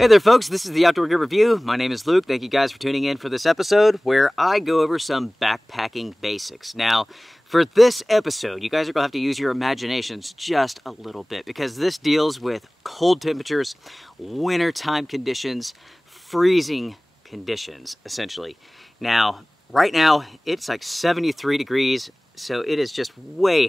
Hey there folks, this is the Outdoor Gear Review. My name is Luke. Thank you guys for tuning in for this episode where I go over some backpacking basics. Now, for this episode, you guys are gonna have to use your imaginations just a little bit because this deals with cold temperatures, wintertime conditions, freezing conditions, essentially. Now, right now, it's like 73 degrees, so it is just way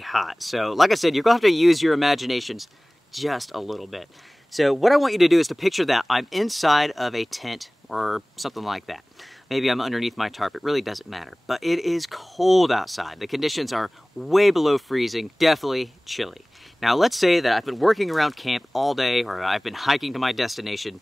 hot. So, like I said, you're gonna have to use your imaginations just a little bit. So what I want you to do is to picture that I'm inside of a tent or something like that. Maybe I'm underneath my tarp, it really doesn't matter. But it is cold outside. The conditions are way below freezing, definitely chilly. Now let's say that I've been working around camp all day or I've been hiking to my destination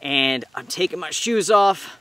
and I'm taking my shoes off.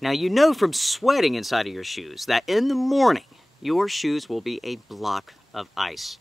Now you know from sweating inside of your shoes that in the morning, your shoes will be a block of ice.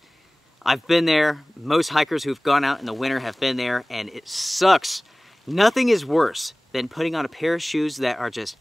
I've been there. Most hikers who've gone out in the winter have been there and it sucks. Nothing is worse than putting on a pair of shoes that are just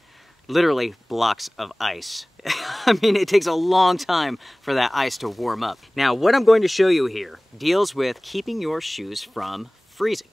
literally blocks of ice. I mean, it takes a long time for that ice to warm up. Now, what I'm going to show you here deals with keeping your shoes from freezing.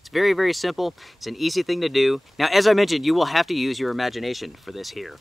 It's very, very simple. It's an easy thing to do. Now, as I mentioned, you will have to use your imagination for this here.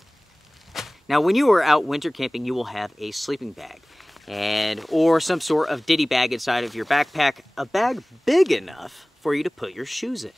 Now, when you are out winter camping, you will have a sleeping bag and or some sort of ditty bag inside of your backpack, a bag big enough for you to put your shoes in.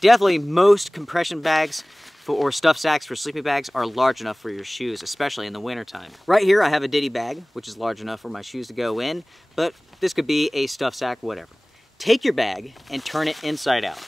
Definitely most compression bags for, or stuff sacks for sleeping bags are large enough for your shoes, especially in the wintertime. Right here I have a ditty bag, which is large enough for my shoes to go in, but this could be a stuff sack, whatever. Take your bag and turn it inside out.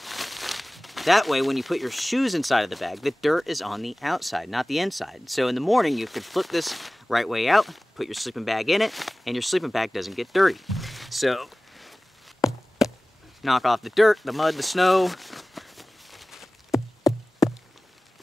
That way, when you put your shoes inside of the bag, the dirt is on the outside, not the inside. So in the morning, you could flip this right way out, put your sleeping bag in it, and your sleeping bag doesn't get dirty. So, knock off the dirt, the mud, the snow,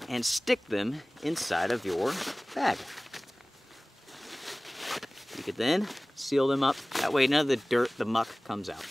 and stick them inside of your bag. You could then seal them up. That way none of the dirt, the muck comes out.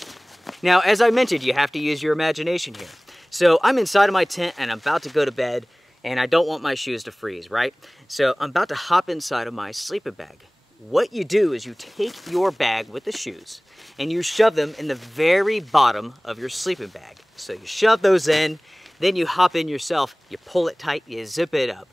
Now, as I mentioned, you have to use your imagination here. So I'm inside of my tent and I'm about to go to bed and I don't want my shoes to freeze, right? So I'm about to hop inside of my sleeping bag. What you do is you take your bag with the shoes and you shove them in the very bottom of your sleeping bag. So you shove those in, then you hop in yourself, you pull it tight, you zip it up.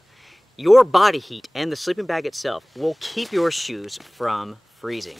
Your body heat and the sleeping bag itself will keep your shoes from freezing.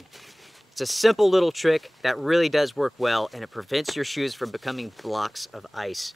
It's a simple little trick that really does work well and it prevents your shoes from becoming blocks of ice.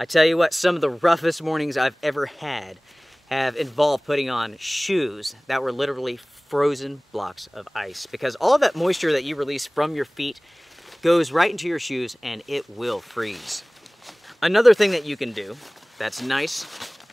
I tell you what, some of the roughest mornings I've ever had have involved putting on shoes that were literally frozen blocks of ice because all that moisture that you release from your feet goes right into your shoes and it will freeze. Another thing that you can do that's nice,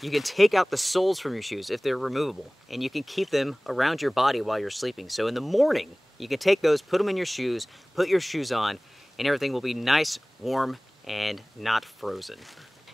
you can take out the soles from your shoes if they're removable and you can keep them around your body while you're sleeping. So in the morning, you can take those, put them in your shoes, put your shoes on, and everything will be nice, warm, and not frozen.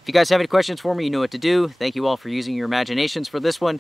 If you guys have any questions for me, you know what to do. Thank you all for using your imaginations for this one.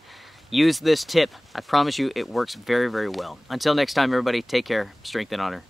Use this tip. I promise you it works very, very well. Until next time, everybody, take care, strength and honor.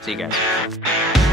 See you guys.